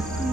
Mm-hmm.